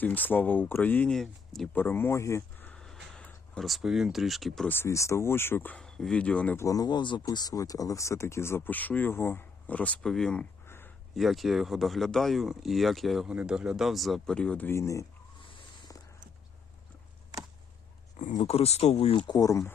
Всім слава Україні і перемоги. Розповім трішки про свій ставочок. Відео не планував записувати, але все-таки запишу його. Розповім, як я його доглядаю і як я його не доглядав за період війни. Використовую корм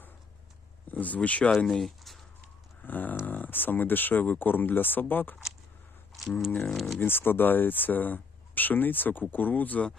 звичайний, е, саме дешевий корм для собак. Е, Він складається пшениця, кукурудза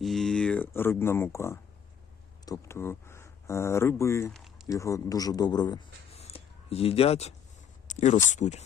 і рибна мука. Тобто е, риби його дуже добре їдять і ростуть.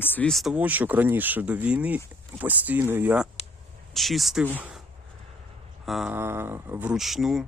Свій ставочок раніше до війни постійно я чистив а, вручну.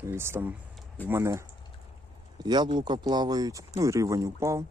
Тобто там в мене яблука плавають, ну і рівень упав.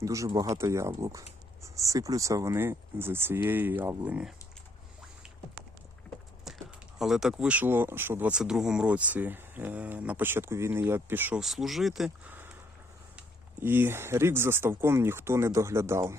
Дуже багато яблук. Сиплються вони за цієї яблуні. Але так вийшло, що в 22-му році е, на початку війни я пішов служити, і рік за ставком ніхто не доглядав.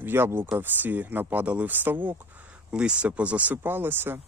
В яблука всі нападали в ставок, листя позасипалося,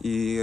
і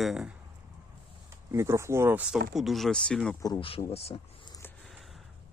мікрофлора в ставку дуже сильно порушилася.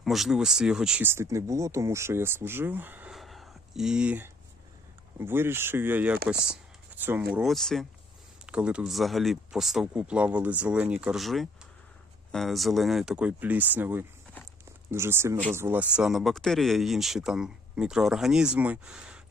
Можливості його чистити не було, тому що я служив. І вирішив я якось в цьому році, коли тут взагалі по ставку плавали зелені коржі, е, зеленої такої плісняви, дуже сильно розвилася цианобактерія і інші там мікроорганізми,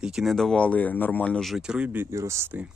які не давали нормально жити рибі і рости.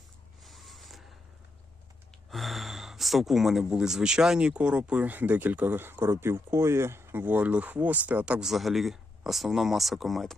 В ставку в мене були звичайні коропи, декілька коропів кої, волі хвости, а так взагалі основна маса комет.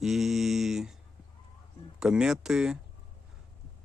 І комети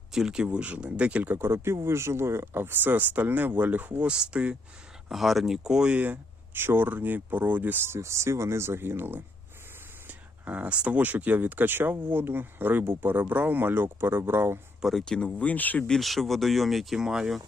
тільки вижили. Декілька коропів вижило, а все остальне волі-хвости, гарні кої, чорні, породісті, всі вони загинули. Е, Ставочок я відкачав воду, рибу перебрав, мальок перебрав, перекинув в інший більший водойом, який маю.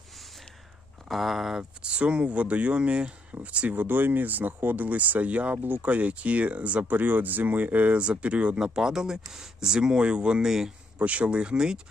А в цьому водойомі, в цій водоймі знаходилися яблука, які за період зими, е, за період нападали. Зимою вони почали гнить,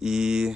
і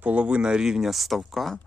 половина рівня ставка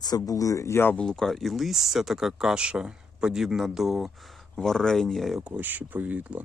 це були яблука і листя, така каша, подібна до варення якогось ще повідло.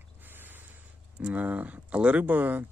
Е, Але риба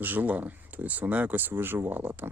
жила, тобто вона якось виживала там.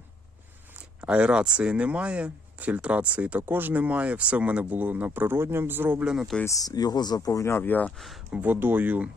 Аерації немає, фільтрації також немає. Все в мене було на природньому зроблено. Тобто його заповняв я водою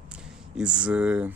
із е,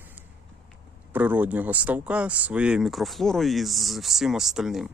природнього ставка, своєю мікрофлорою і з всім остальним.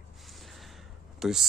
Тобто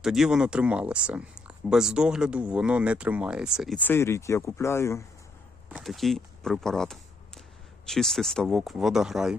тоді воно трималося. Без догляду воно не тримається. І цей рік я купляю такий препарат. Чистий ставок, водограй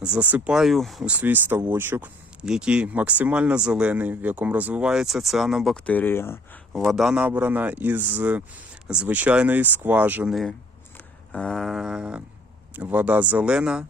засипаю у свій ставочок, який максимально зелений, в якому розвивається цианобактерія. Вода набрана із звичайної скважини. Е, Вода зелена,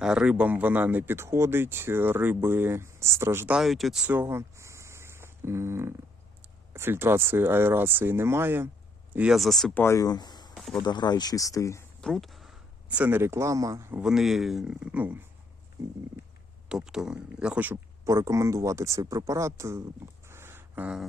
рибам вона не підходить, риби страждають від цього. Фільтрації, аерації немає. І я засипаю водограй чистий пруд. Це не реклама. Вони, ну, тобто, я хочу порекомендувати цей препарат, е,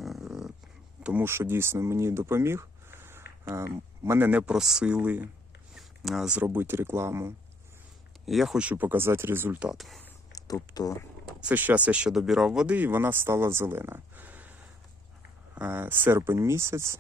тому що дійсно мені допоміг. Е, Мене не просили е, зробити рекламу. І я хочу показати результат. Тобто, це зараз я ще добирав води, і вона стала зелена. Серпень місяць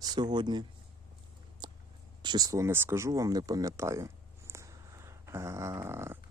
сьогодні. Число не скажу вам, не пам'ятаю.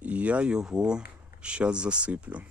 І я його зараз засиплю.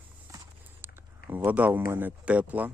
Вода у мене тепла.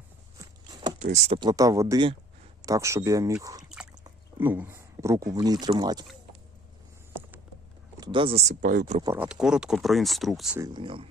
Тобто теплота води так, щоб я міг ну, руку в ній тримати. Туди засипаю препарат. Коротко про інструкції в ньому.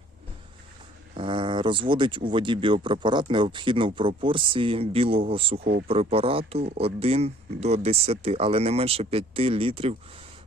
Е, Розводить у воді біопрепарат необхідно в пропорції білого сухого препарату 1 до 10, але не менше 5 літрів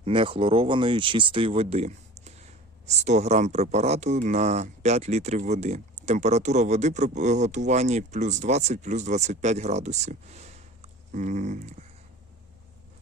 нехлорованої чистої води. 100 грам препарату на 5 літрів води. Температура води при готуванні плюс 20, плюс 25 градусів.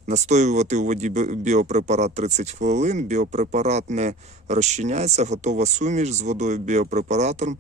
Настоювати у воді біопрепарат 30 хвилин. Біопрепарат не розчиняється, готова суміш з водою біопрепаратом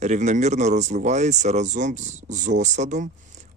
рівномірно розливається разом з, осадом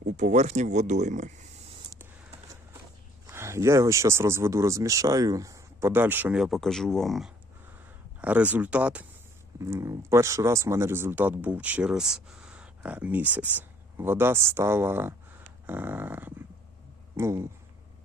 у поверхні водойми. Я його зараз розведу, розмішаю. Подальшому я покажу вам результат. Перший раз у мене результат був через е, місяць. Вода стала е, ну,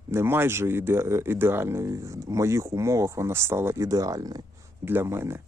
не майже іде, ідеальною. В моїх умовах вона стала ідеальною для мене.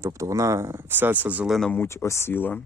Тобто вона вся ця зелена муть осіла.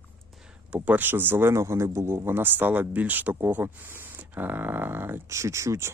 По-перше, зеленого не було. Вона стала більш такого е, чуть-чуть,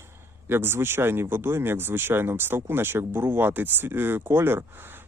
як звичайній водоймі, як звичайному ставку, наче як буруватий колір,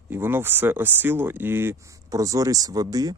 і воно все осіло, і прозорість води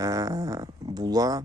е, була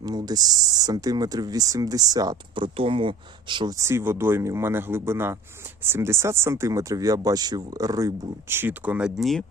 ну, десь сантиметрів 80. При тому, що в цій водоймі в мене глибина 70 сантиметрів, я бачив рибу чітко на дні. Е,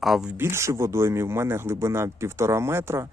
А в більшій водоймі в мене глибина півтора метра.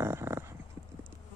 Е,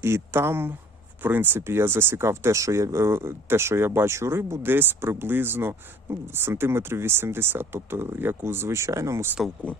І там, в принципі, я засікав те, що я, е, те, що я бачу рибу, десь приблизно ну, сантиметрів 80, тобто як у звичайному ставку.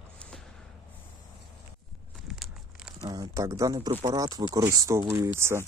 Е, Так, даний препарат використовується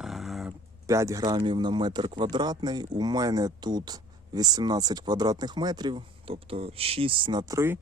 е, 5 грамів на метр квадратний. У мене тут 18 квадратних метрів, тобто 6 на 3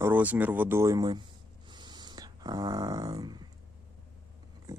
розмір водойми.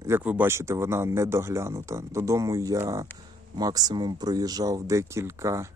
Як ви бачите, вона не доглянута. Додому я максимум проїжджав декілька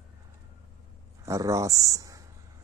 раз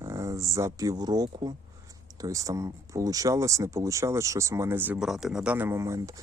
е, за півроку. Тобто там получалось, не получалось щось у мене зібрати. На даний момент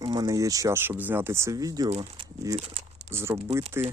у мене є час, щоб зняти це відео і зробити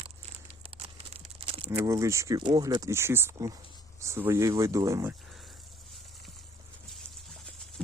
невеличкий огляд і чистку своєї водойми.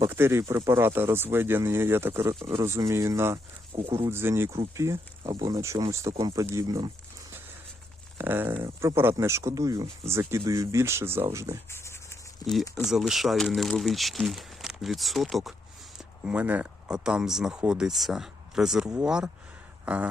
Бактерії препарата розведені, я так розумію, на кукурудзяній крупі або на чомусь такому подібному. Е, Препарат не шкодую, закидую більше завжди. І залишаю невеличкий відсоток. У мене там знаходиться резервуар, е,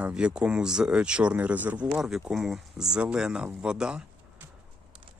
в якому е, чорний резервуар, в якому зелена вода,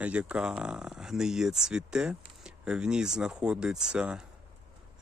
яка гниє, цвіте. В ній знаходиться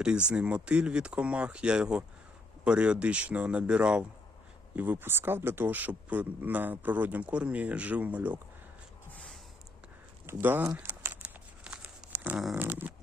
різний мотиль від комах. Я його періодично набирав і випускав для того, щоб на природньому кормі жив мальок. Туди е,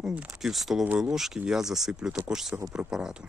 ну, пів столової ложки я засиплю також цього препарату.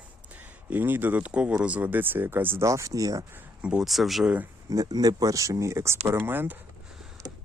І в ній додатково розведеться якась дафнія, бо це вже не перший мій експеримент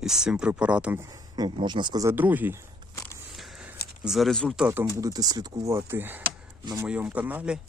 із цим препаратом, ну, можна сказати, другий. За результатом будете слідкувати на моєму каналі.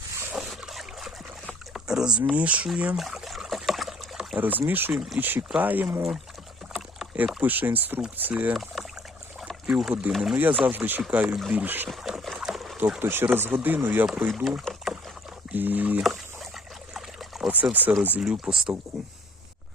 Розмішуємо. Розмішуємо і чекаємо, як пише інструкція, півгодини. Ну я завжди чекаю більше. Тобто через годину я пройду і оце все розділю по ставку.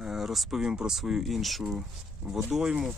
Е, Розповім про свою іншу водойму.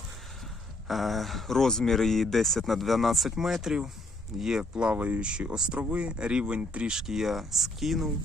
Е, Розмір її 10 на 12 метрів. Є плаваючі острови. Рівень трішки я скинув.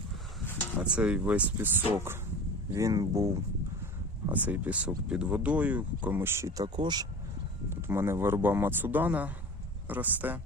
А цей весь пісок він був. А цей пісок під водою, комиші також. Тут в мене верба Мацудана росте.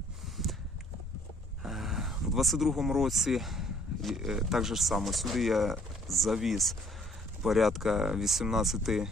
Е, У 22-му році е, так же ж само сюди я завіз порядка 18 е,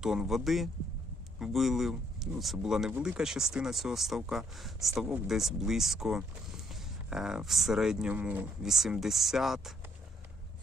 тонн води, вилив. Ну, це була невелика частина цього ставка. Ставок десь близько е, в середньому 80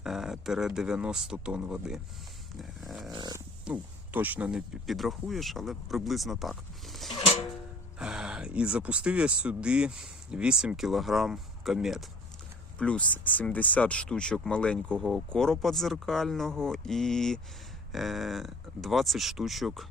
е, тире 90 тонн води. Е, Ну, точно не підрахуєш, але приблизно так. І запустив я сюди 8 кг комет. Плюс 70 штучок маленького коропа дзеркального і е, 20 штучок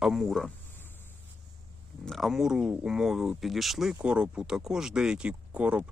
амура. Амуру умови підійшли, коропу також. Деякий короб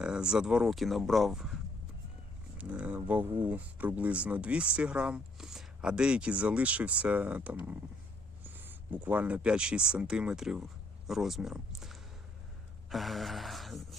е, за два роки набрав е, вагу приблизно 200 грам, а деякий залишився там буквально 5-6 сантиметрів розміром. Е,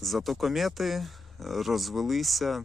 Зато комети розвелися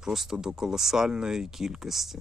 просто до колосальної кількості.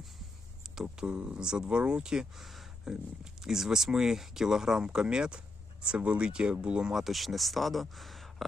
Тобто за два роки із 8 кілограм комет, це велике було маточне стадо, е,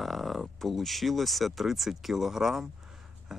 получилося 30 кілограм е,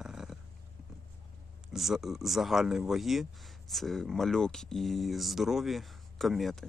загальної ваги. Це мальок і здорові комети.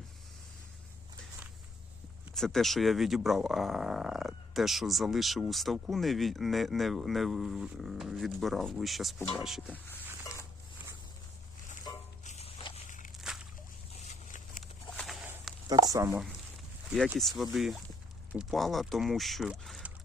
Це те, що я відібрав, а те, що залишив у ставку, не, не, не, не відбирав, ви зараз побачите. Так само, якість води упала, тому що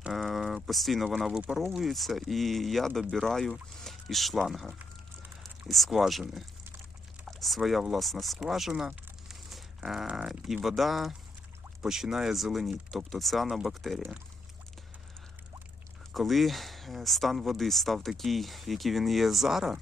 е, постійно вона випаровується, і я добираю із шланга, із скважини. Своя власна скважина, е, і вода починає зеленіти, тобто це анабактерія. Коли е, стан води став такий, який він є зараз,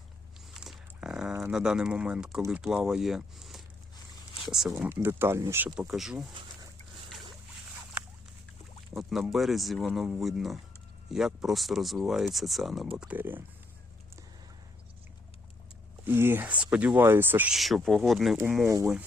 на даний момент, коли плаває, зараз я вам детальніше покажу. От на березі воно видно, як просто розвивається ця анабактерія. І сподіваюся, що погодні умови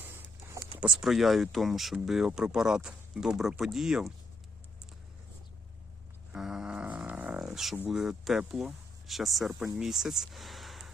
посприяють тому, щоб біопрепарат добре подіяв, е, що буде тепло, зараз серпень місяць,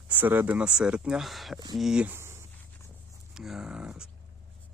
середина серпня. І е,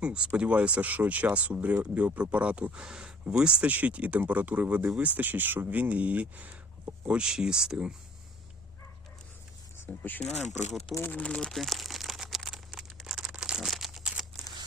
ну, сподіваюся, що часу біопрепарату вистачить і температури води вистачить, щоб він її очистив. Починаємо приготовлювати.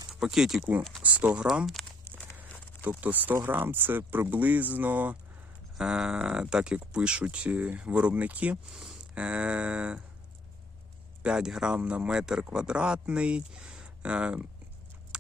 В пакетику 100 грам. Тобто 100 грам це приблизно, е, так як пишуть е, виробники, е, 5 грам на метр квадратний.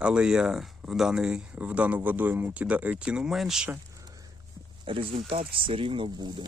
Але я в, даний, в дану водойму кида, е, кину менше. Результат все рівно буде.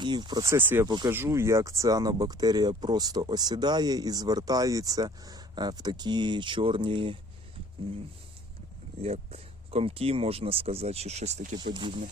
І в процесі я покажу, як ця анабактерія просто осідає і звертається е, в такі чорні, як комки, можна сказати, чи щось таке подібне.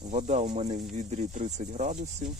Вода у мене в відрі 30 градусів.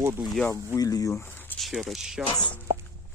Воду я вилью через час.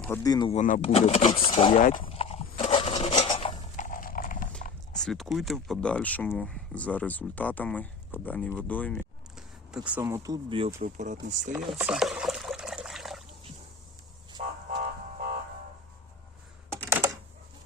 Годину вона буде тут стоять. Слідкуйте в подальшому за результатами по даній водоймі. Так само тут біопрепарат не стоявся.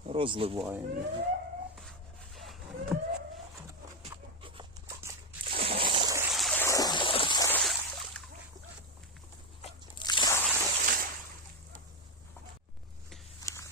Розливаємо його.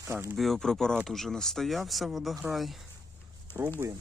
Так, біопрепарат уже настоявся водограй. Пробуємо.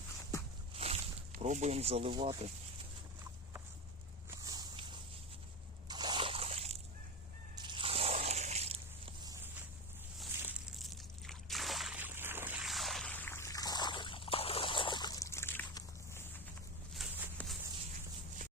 Пробуємо заливати.